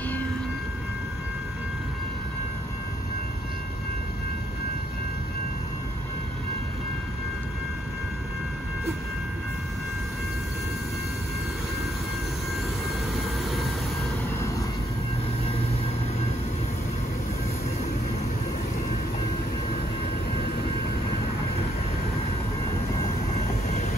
hand.